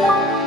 Bye.